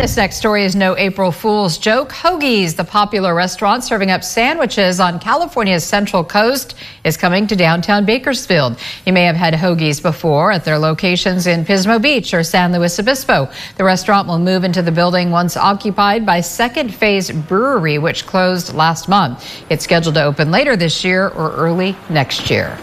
This next story is no April Fool's joke. Hoagie's, the popular restaurant serving up sandwiches on California's Central Coast, is coming to downtown Bakersfield. You may have had Hoagie's before at their locations in Pismo Beach or San Luis Obispo. The restaurant will move into the building once occupied by Second Phase Brewery, which closed last month. It's scheduled to open later this year or early next year.